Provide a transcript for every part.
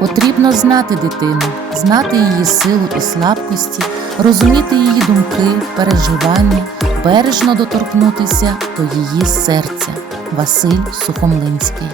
Потрібно знати дитину, знати її силу і слабкості, розуміти її думки, переживання, бережно доторкнутися до її серця. Василь Сухомлинський.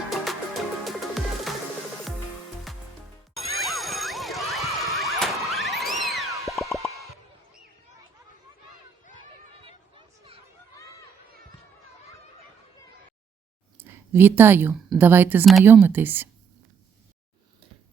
Вітаю! Давайте знайомитись.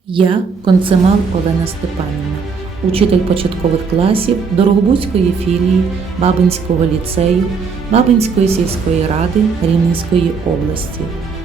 Я Концемал Олена Степанівна, учитель початкових класів Дорогобузької філії Бабинського ліцею Бабинської сільської ради Рівненської області.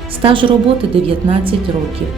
Стаж роботи 19 років,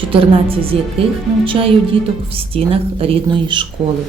14 з яких навчаю діток в стінах рідної школи.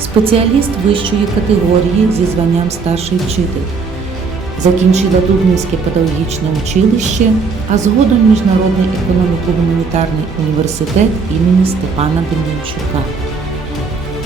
Спеціаліст вищої категорії зі званням старший вчитель. Закінчила Дубнівське педагогічне училище, а згодом Міжнародний економіко-гуманітарний університет імені Степана Дем'янчука.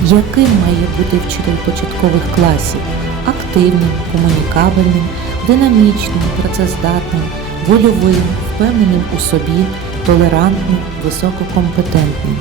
Яким має бути вчитель початкових класів? Активним, комунікабельним, динамічним, працездатним, вольовим, впевненим у собі, толерантним, висококомпетентним.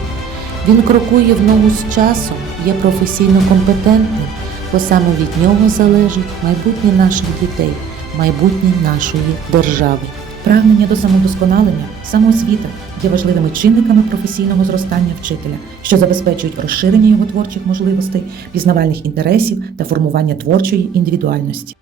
Він крокує в ногу з часом, є професійно компетентним, бо саме від нього залежить майбутнє наших дітей, майбутнє нашої держави. Прагнення до самодосконалення, самоосвіта є важливими чинниками професійного зростання вчителя, що забезпечують розширення його творчих можливостей, пізнавальних інтересів та формування творчої індивідуальності.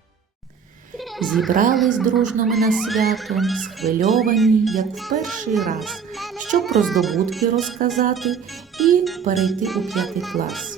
Зібрались дружно ми на свято, схвильовані, як в перший раз, щоб про здобутки розказати і перейти у п'ятий клас.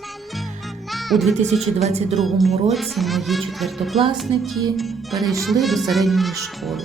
У 2022 році мої четвертокласники перейшли до середньої школи,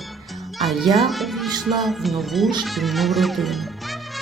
а я увійшла в нову шкільну родину.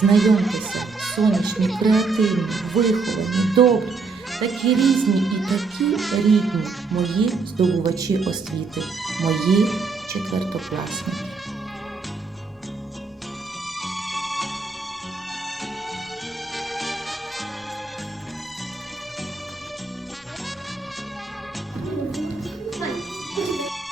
Знайомтеся, сонячні, креативні, виховані, добрі, такі різні і такі рідні мої здобувачі освіти, мої четвертокласники.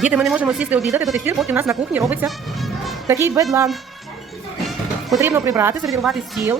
Діти, ми не можемо сісти обідати до тих пір, поки в нас на кухні робиться такий бедлан. Потрібно прибрати, сервірувати стіл.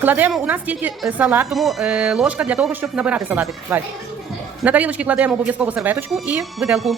Кладемо у нас тільки е, салат, тому е, ложка для того, щоб набирати салатик. Валь. На тарілочки кладемо обов'язково серветочку і виделку.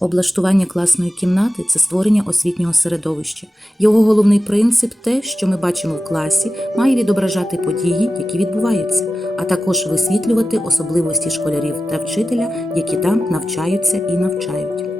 Облаштування класної кімнати це створення освітнього середовища. Його головний принцип те, що ми бачимо в класі, має відображати події, які відбуваються, а також висвітлювати особливості школярів та вчителя, які там навчаються і навчають.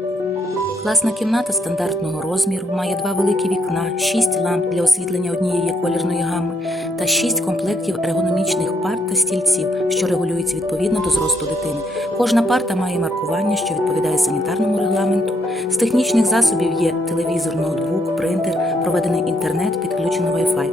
Класна кімната стандартного розміру має два великі вікна, шість ламп для освітлення однієї колірної гами та шість комплектів ергономічних парт та стільців, що регулюються відповідно до зросту дитини. Кожна парта має маркування, що відповідає санітарному регламенту. З технічних засобів є телевізор, ноутбук, принтер, проведений інтернет, підключено Wi-Fi.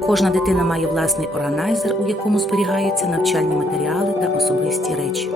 Кожна дитина має власний органайзер, у якому зберігаються навчальні матеріали та особисті речі.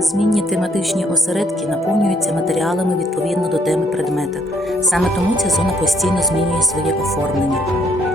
Змінні тематичні осередки наповнюються матеріалами відповідно до теми предмета. Саме тому ця зона постійно змінює своє оформлення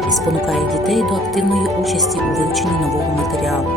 і спонукає дітей до активної участі у вивченні нового матеріалу.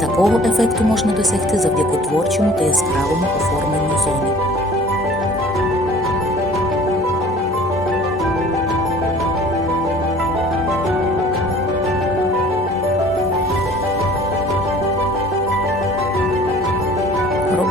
Такого ефекту можна досягти завдяки творчому та яскравому оформленню зони.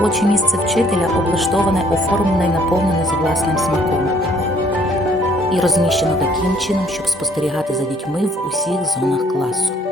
Робоче місце вчителя облаштоване, оформлене і наповнене за власним смаком. І розміщено таким чином, щоб спостерігати за дітьми в усіх зонах класу.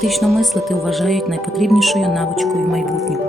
Критично мислити вважають найпотрібнішою навичкою майбутнього.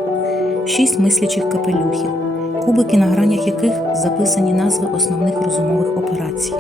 Шість мислячих капелюхів, кубики, на гранях яких записані назви основних розумових операцій.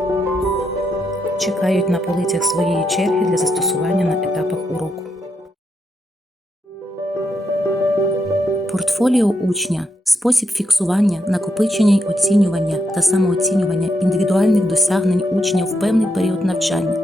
Чекають на полицях своєї черги для застосування на етапах уроку. Портфоліо учня спосіб фіксування, накопичення й оцінювання та самооцінювання індивідуальних досягнень учня в певний період навчання,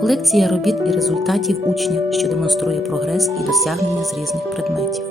колекція робіт і результатів учня, що демонструє прогрес і досягнення з різних предметів.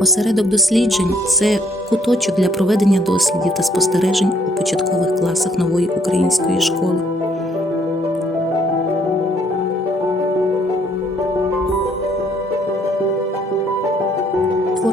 Осередок досліджень це куточок для проведення дослідів та спостережень у початкових класах нової української школи.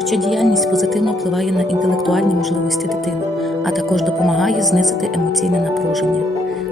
Творча діяльність позитивно впливає на інтелектуальні можливості дитини, а також допомагає знизити емоційне напруження.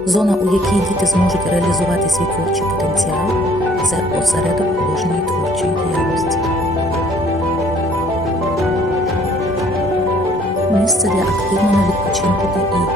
Зона, у якій діти зможуть реалізувати свій творчий потенціал, це осередок художньої творчої діяльності. Місце для активного відпочинку та ігор.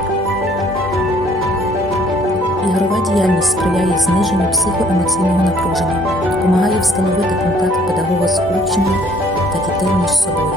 Ігрова діяльність сприяє зниженню психоемоційного напруження, допомагає встановити контакт педагога з учнями та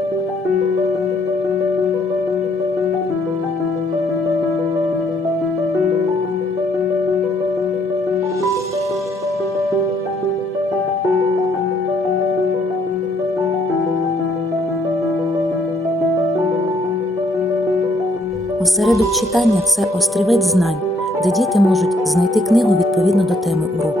Осередок читання це острівець знань, де діти можуть знайти книгу відповідно до теми уроку,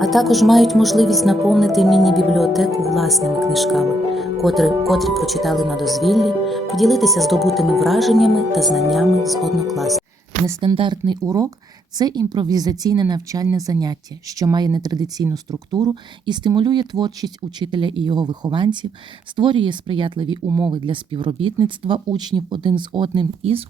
а також мають можливість наповнити міні-бібліотеку власними книжками, котрі, котрі прочитали на дозвіллі, поділитися здобутими враженнями та знаннями з однокласниками. Нестандартний урок це імпровізаційне навчальне заняття, що має нетрадиційну структуру і стимулює творчість учителя і його вихованців, створює сприятливі умови для співробітництва учнів один з одним і з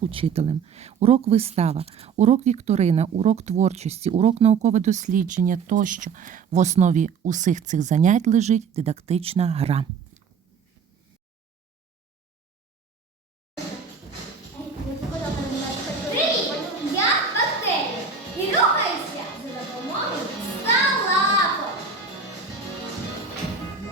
учителем. Урок вистава, урок вікторина, урок творчості, урок наукове дослідження тощо. В основі усіх цих занять лежить дидактична гра.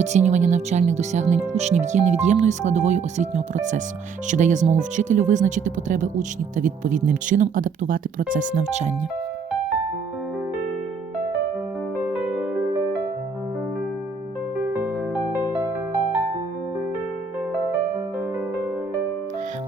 Оцінювання навчальних досягнень учнів є невід'ємною складовою освітнього процесу, що дає змогу вчителю визначити потреби учнів та відповідним чином адаптувати процес навчання.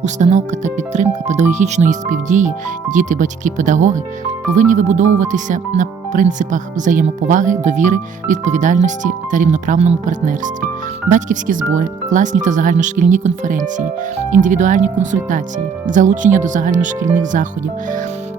Установка та підтримка педагогічної співдії, діти, батьки, педагоги повинні вибудовуватися на принципах взаємоповаги, довіри, відповідальності та рівноправному партнерстві, батьківські збори, класні та загальношкільні конференції, індивідуальні консультації, залучення до загальношкільних заходів,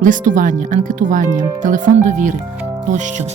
листування, анкетування, телефон довіри тощо.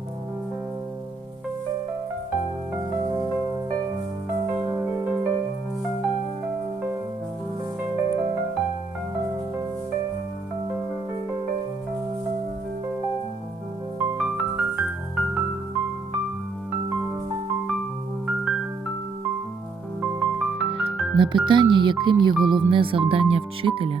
На питання, яким є головне завдання вчителя,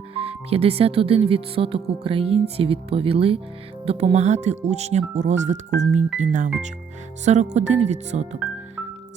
51% українців відповіли допомагати учням у розвитку вмінь і навичок, 41%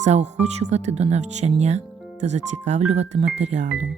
заохочувати до навчання та зацікавлювати матеріалом,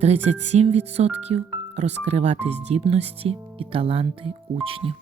37% розкривати здібності і таланти учнів.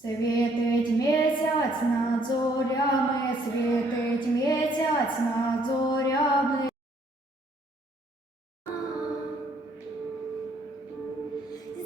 Світить місяць над зорями, світить місяць над зорями.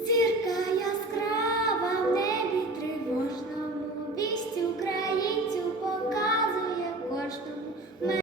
Зірка яскрава в небі тривожному, вість українцю показує кожному. Ме-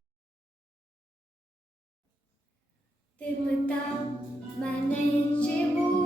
Ти питав мене, чи буду